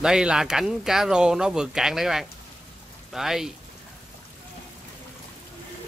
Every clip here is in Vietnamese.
đây là cảnh cá rô nó vượt cạn đây các bạn. Đây.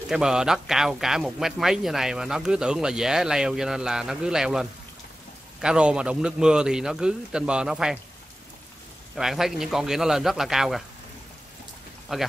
Cái bờ đất cao cả một mét mấy như này mà nó cứ tưởng là dễ leo cho nên là nó cứ leo lên. Cá rô mà đụng nước mưa thì nó cứ trên bờ nó phan các bạn thấy những con kia nó lên rất là cao kìa. Ok.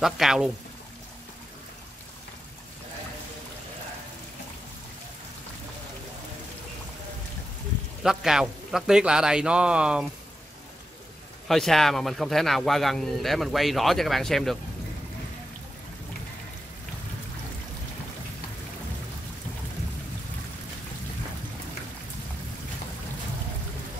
Rất cao luôn. Rất cao. Rất tiếc là ở đây nó hơi xa mà mình không thể nào qua gần để mình quay rõ cho các bạn xem được.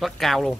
Rất cao luôn.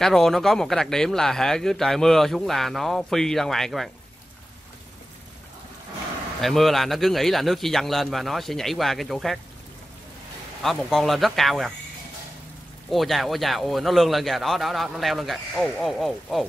Cá rô nó có một cái đặc điểm là hệ cứ trời mưa xuống là nó phi ra ngoài các bạn. Trời mưa là nó cứ nghĩ là nước chỉ dâng lên và nó sẽ nhảy qua cái chỗ khác. Đó, một con lên rất cao kìa. Ôi chà ôi chà ôi nó lươn lên kìa. Đó đó đó, nó leo lên kìa. Ô ô ô ô.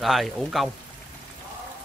Rồi, uổng công.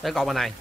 Tới con bên này.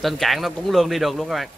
Tình cạn nó cũng lươn đi được luôn các bạn.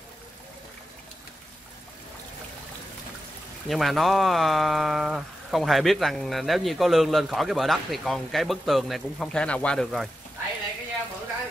Nhưng mà nó ờ, không hề biết rằng nếu như có lương lên khỏi cái bờ đất thì còn cái bức tường này cũng không thể nào qua được rồi. Đây này cái dao bự đây.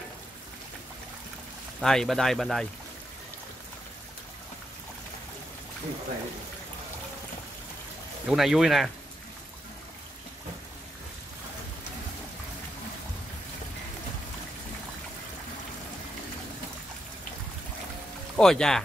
Đây bên đây bên đây. Vụ này vui nè. Ôi già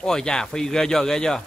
ôi già phi ghê chưa ghê chưa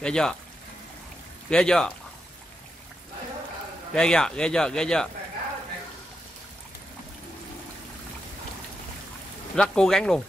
ghê chưa? Ghê chưa? Ghê chưa ghê chưa ghê chưa? Rất cố gắng luôn.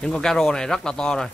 Những con cá rô này rất là to rồi.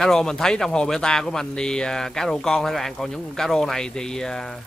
Cá rô mình thấy trong hồ beta của mình thì à, cá rô con thôi các bạn. Còn những con cá rô này thì à,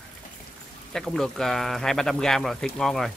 chắc cũng được à, hai ba trăm gram rồi, thịt ngon rồi.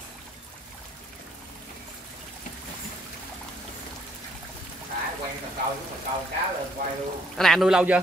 Cái này anh nuôi lâu chưa?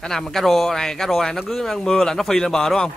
Cái nào mà cá rô này, cá rô này nó cứ nó mưa là nó phi lên bờ đúng không?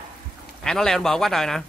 À nó leo lên bờ quá trời nè.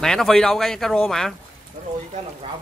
Nè, nó phi đâu cái cá rô mà? Cá rô với cá lồng rồng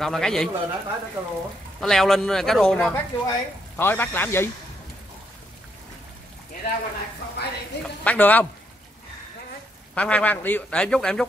rồng là cái gì? Nó leo lên cá rô mà. thôi bắt làm gì? Bắt được không? Khoan khoan khoan đi để em chút để em chút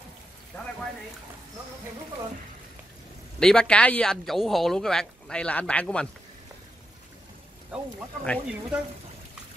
đi bắt cá với anh chủ hồ luôn các bạn. Đây là anh bạn của mình.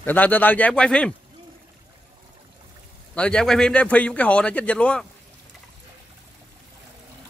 Từ từ từ từ cho em quay phim. Từ cho em quay phim để em phi cái hồ này chết dịch luôn á.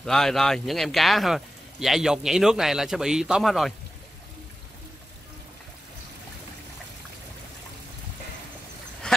Rồi rồi những em cá ha, dại dột nhảy nước này là sẽ bị tóm hết rồi.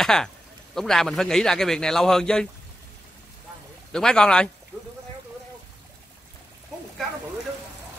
Đúng ra mình phải nghĩ ra cái việc này lâu hơn chứ. Được mấy con rồi?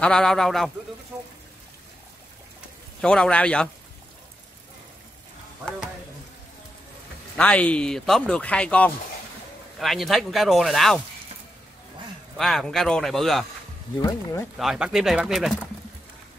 Đâu đâu đâu đâu đâu? Số đâu ra bây giờ? Đây đây, tóm được hai con. Các bạn nhìn thấy con cá rô này đã không? Wow, con cá rô này bự à nhiều đấy nhiều đấy rồi, bắt tiếp đây, bắt tiếp đây.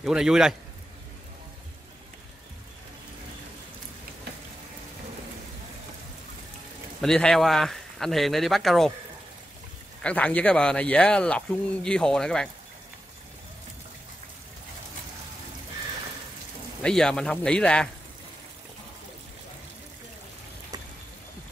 Vụ này vui đây. Mình đi theo à, anh hiền để đi bắt cá rô cẩn thận với cái bờ này, dễ lọt xuống dưới hồ này các bạn. Nãy giờ mình không nghĩ ra.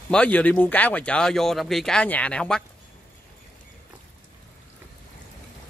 Mới vừa đi mua cá ngoài chợ vô, trong khi cá ở nhà này không bắt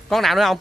con nào nữa không?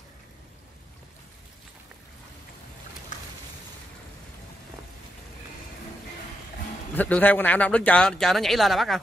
Được theo con nào đâu, đứng chờ chờ nó nhảy lên là bắt không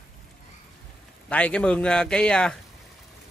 đây, cái mương ờ, cái ờ,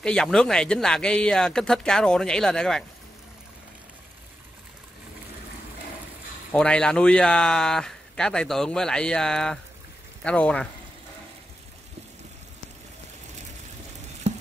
cái dòng nước này chính là cái ờ, kích thích cá rô nó nhảy lên nè các bạn. Hồ này là nuôi cá tay tượng với lại cá rô nè.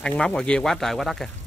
Ăn móng ngoài kia quá trời, quá đất kìa.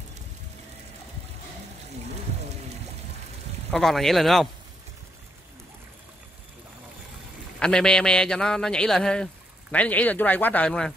Có con nào nhảy lên nữa không? Anh me me me cho nó nó nhảy lên thôi nãy nó nhảy lên chỗ đây quá trời luôn nè.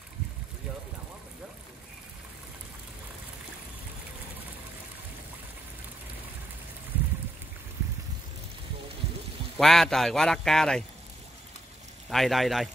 Quá trời, quá đắt ca đây. Đây đây đây.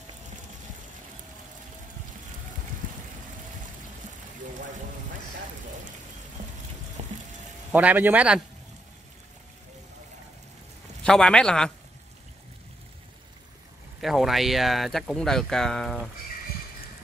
Hồ này bao nhiêu mét anh? Sâu 3 mét là hả? Cái hồ này à, chắc cũng được à,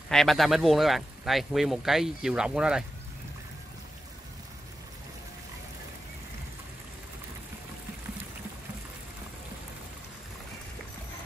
hai ba trăm mét vuông nữa các bạn. Đây nguyên một cái chiều rộng của nó đây.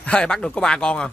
Đây, bắt được có ba con à.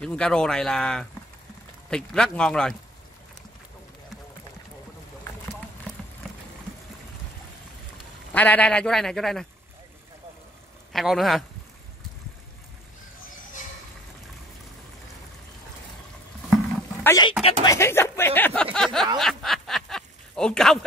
Những con cá rô này là thịt rất ngon rồi. Đây đây đây đây chỗ đây nè chỗ đây nè hai con nữa hả? Ấy vậy chết mẹ chết mẹ. Uống công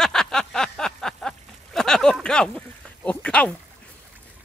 uống công uống công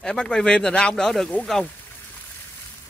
em bắt quay phim thì ra không đỡ được uống công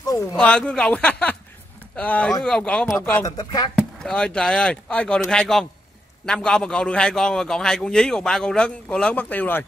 rồi cuối cùng. À, cuối cùng còn có một con. thành tích khác. Ơi trời ơi. Ơi còn được hai con. Năm con mà còn được hai con mà còn hai con nhí còn ba con lớn con lớn mất tiêu rồi.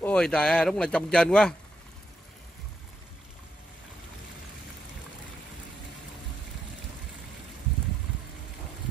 Ôi trời ơi đúng là trông trên quá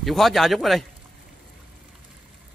chịu khó chờ chút rồi đi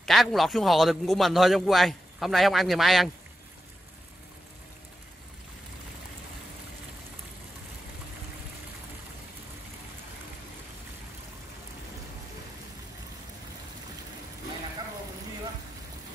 cá cũng lọt xuống hồ thì cũng của mình thôi chứ không của ai hôm nay không ăn thì mai ăn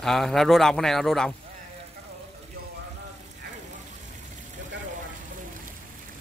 à là rô đồng cái này là rô đồng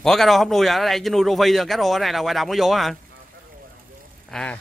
Ủa cá rô không nuôi à? Ở đây chỉ nuôi rô phi thôi, cá rô ở đây là ngoài đồng nó vô hả? À.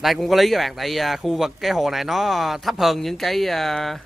Đây cũng có lý các bạn, tại à, khu vực cái hồ này nó thấp hơn những cái à,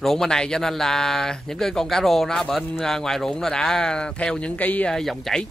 ruộng bên này cho nên là những cái con cá rô nó bên à, ngoài ruộng nó đã theo những cái à, dòng chảy.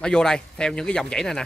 Nó vô đây, theo những cái dòng chảy này nè.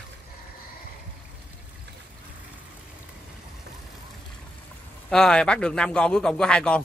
Rồi, bắt được 5 con cuối cùng có hai con.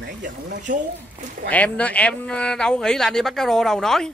nãy giờ không nói xuống Em em đâu nghĩ là anh đi bắt cá rô đâu nói.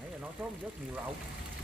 nãy giờ nói xuống rất nhiều rậu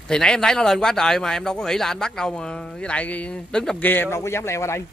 thì nãy em thấy nó lên quá trời mà em đâu có nghĩ là anh bắt đâu mà với lại đứng trong kia em đâu có dám leo qua đây.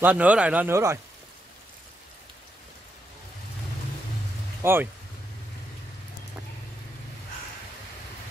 Lên nữa rồi, lên nữa rồi. Ôi.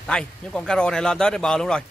Đây, những con cá rô này lên tới trên bờ luôn rồi.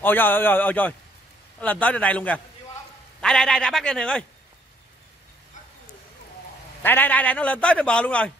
Ôi trời ơi ôi trời. Nó lên tới trên đây luôn kìa đây đây đây đây bắt lên hiền ơi. Đây đây đây đây, nó lên tới trên bờ luôn rồi.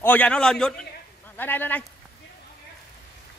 Ôi, giờ nó lên vô đây đây đây đây.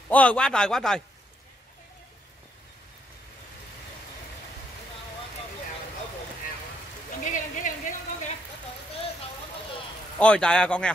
Ôi, quá trời quá trời. Ôi, trời ơi, con nghe.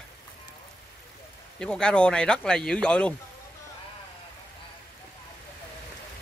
Những con cá rô này rất là dữ dội luôn.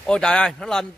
Ôi, trời ơi, nó lên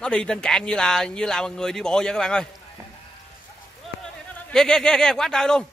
nó đi trên cạn như là như là người đi bộ vậy các bạn ơi. Kia kia kia kia quá trời luôn.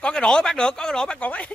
Có cái rổ bắt được có cái rổ bắt còn ấy.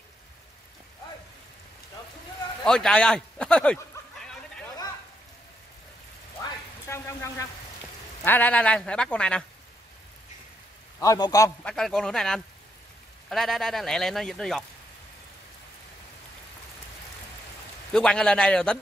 Ôi trời ơi. Đây đây đây đây bắt con này nè. Ôi một con bắt cái con nữa này nè anh. Đây đây đây, đây lẹ lẹ nó nó giọt. Cứ quăng lên đây rồi tính.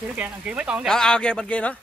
Kia kìa, đằng kia mấy con kìa. à, à kia bên kia nữa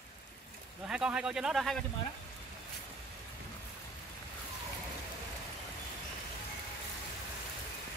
Rồi hai con, hai con cho nó đó, hai con trên bờ đó.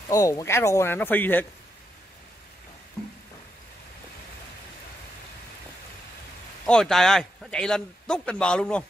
ồ con cá rô này nó phi thiệt ôi trời ơi nó chạy lên tút trên bờ luôn luôn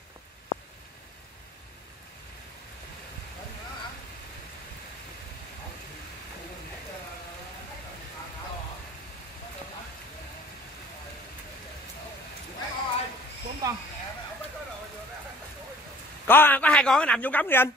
có có hai con nó nằm trong cống kìa anh.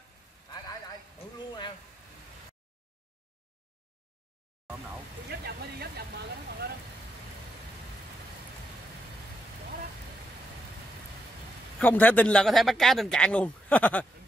Không thể tin là có thể bắt cá trên cạn luôn.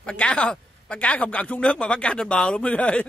Bắt cá bắt cá không cần xuống nước mà bắt cá trên bờ luôn. Mới ghê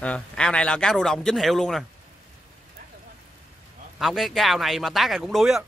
à, ao này là cá rô đồng chính hiệu luôn nè. Không cái cái ao này mà tác này cũng đuối á.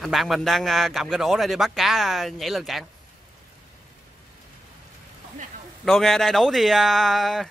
Anh bạn mình đang à, cầm cái rổ đây đi bắt cá à, nhảy lên cạn. Đồ nghề đầy đủ thì à,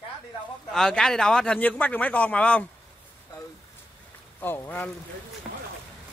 cá đi đâu ờ, cá đi đâu hết hình như cũng bắt được mấy con mà phải không? Từ Ồ, à,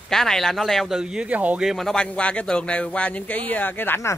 cá này là nó leo từ dưới cái hồ kia mà nó băng qua cái tường này qua những cái à, cái rãnh nè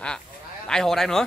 à, đại hồ đây nữa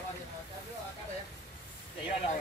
Chị ra rồi.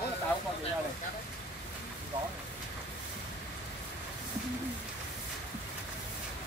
Bốn tàu không chị ra rồi. đầu con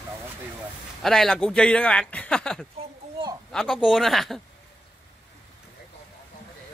tiêu rồi ở đây là cụ chi đó các bạn. Con cua. À, có cua nữa nè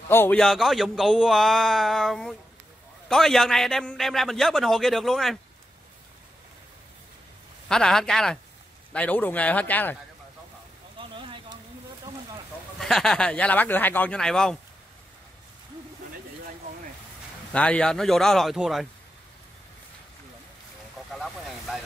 ồ bây giờ có dụng cụ à, có cái vợt này đem đem ra mình vớt bên hồ kia được luôn em. Hết rồi hết cá rồi. Đầy đủ đồ nghề hết cá rồi. Con là. vậy là bắt được hai con chỗ này phải không? Này giờ nó vô đó rồi thua rồi con cá lóc này đây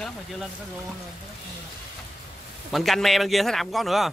lóc mà chưa lên mình canh me bên kia thế nào cũng có nữa.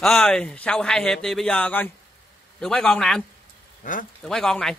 Ơi sau hai hiệp thì bây giờ coi. Được mấy con nè anh? Hả? Được mấy con này?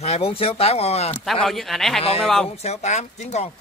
Hai bốn sáu tám con à. Tám con chứ- à, nãy hai con thôi không? bốn sáu tám chín con.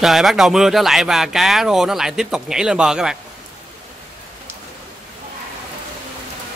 Trời bắt đầu mưa trở lại và cá rô nó lại tiếp tục nhảy lên bờ các bạn.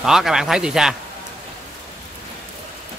Đó các bạn thấy từ xa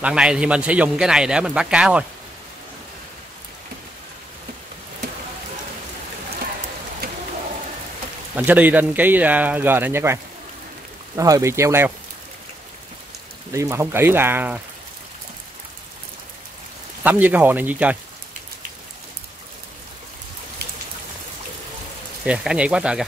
lần này thì mình sẽ dùng cái này để mình bắt cá thôi. Mình sẽ đi lên cái à, g này nha các bạn. Nó hơi bị treo leo. Đi mà không kỹ là tắm với cái hồ này như chơi. Kìa, cá nhảy quá trời kìa.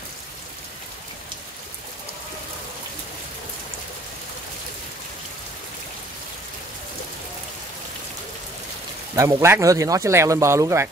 Đợi một lát nữa thì nó sẽ leo lên bờ luôn các bạn.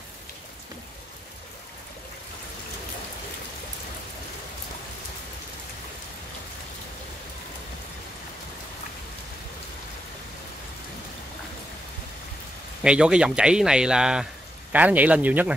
Ngay vô cái dòng chảy này là cá nó nhảy lên nhiều nhất nè.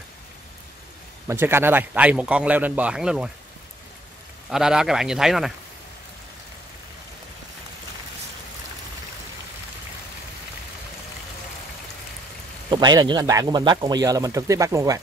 Mình sẽ canh ở đây. Đây, một con leo lên bờ hẳn lên luôn ở đó đó các bạn nhìn thấy nó nè. Lúc nãy là những anh bạn của mình bắt, còn bây giờ là mình trực tiếp bắt luôn các bạn.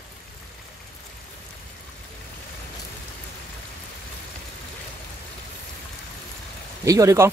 Nhảy vô đi con.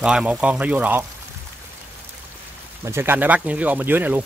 Rồi, một con, nó vô rọ mình sẽ canh để bắt những cái con bên dưới này luôn.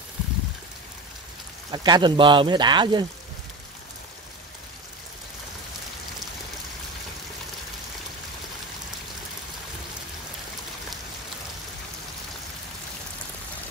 Bắt cá trên bờ mới đã chứ.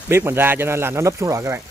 Biết mình ra cho nên là nó núp xuống rồi các bạn.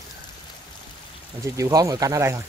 Mình sẽ chịu khó ngồi canh ở đây thôi.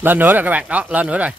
Lên nữa rồi các bạn. Đó, lên nữa rồi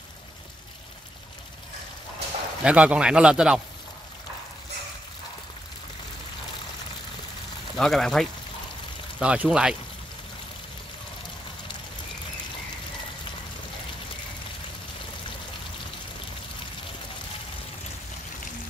để coi con này nó lên tới đâu. Đó, các bạn thấy. Rồi, xuống lại.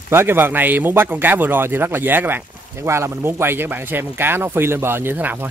Với cái vợt này muốn bắt con cá vừa rồi thì rất là dễ các bạn. Chẳng qua là mình muốn quay cho các bạn xem con cá nó phi lên bờ như thế nào thôi.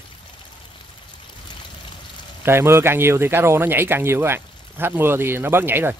Trời mưa càng nhiều thì cá rô nó nhảy càng nhiều các bạn. Hết mưa thì nó bớt nhảy rồi.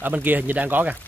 Ở bên kia hình như đang có kìa.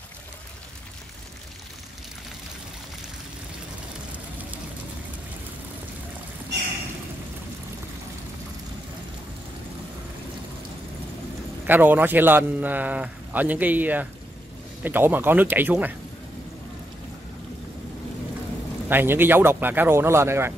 Cá rô nó sẽ lên à, ở những cái à, cái chỗ mà có nước chảy xuống nè. Đây những cái dấu độc là cá rô nó lên đây các bạn.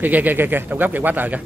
Kìa kìa kìa kìa, kìa. trong góc kìa quá trời kìa.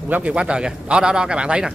Trong góc kìa quá trời kìa. Đó đó đó các bạn thấy nè.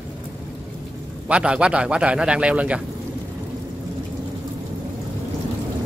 Quá trời quá trời quá trời nó đang leo lên kìa.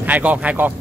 Hai con hai con.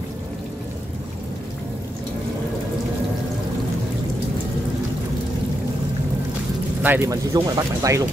Tay thì mình sẽ xuống mình bắt bằng tay luôn.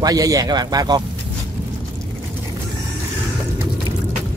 Quá dễ dàng các bạn, ba con.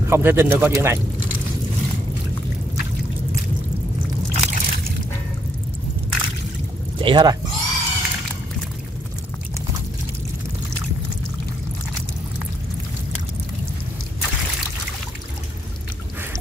Không thể tin được câu chuyện này. Chạy hết rồi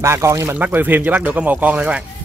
ba con nhưng mình bắt quay phim chỉ bắt được có một con thôi các bạn.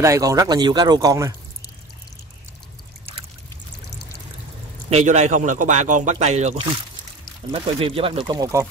Ở đây còn rất là nhiều cá rô con nè. Ngay chỗ đây không là có ba con bắt tay được mình bắt quay phim chứ bắt được có một con.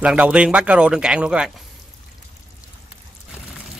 Lần đầu tiên bắt cá rô trên cạn luôn các bạn.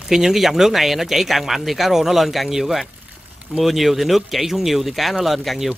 Khi những cái dòng nước này nó chảy càng mạnh thì cá rô nó lên càng nhiều các bạn. Mưa nhiều thì nước chảy xuống nhiều thì cá nó lên càng nhiều.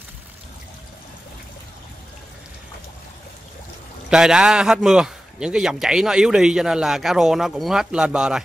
Trời đã hết mưa. Những cái dòng chảy nó yếu đi cho nên là cá rô nó cũng hết lên bờ rồi.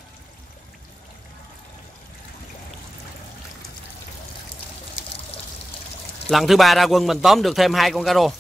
Lần thứ ba ra quân mình tóm được thêm hai con cá rô.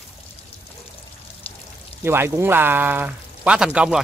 Như vậy cũng là quá thành công rồi.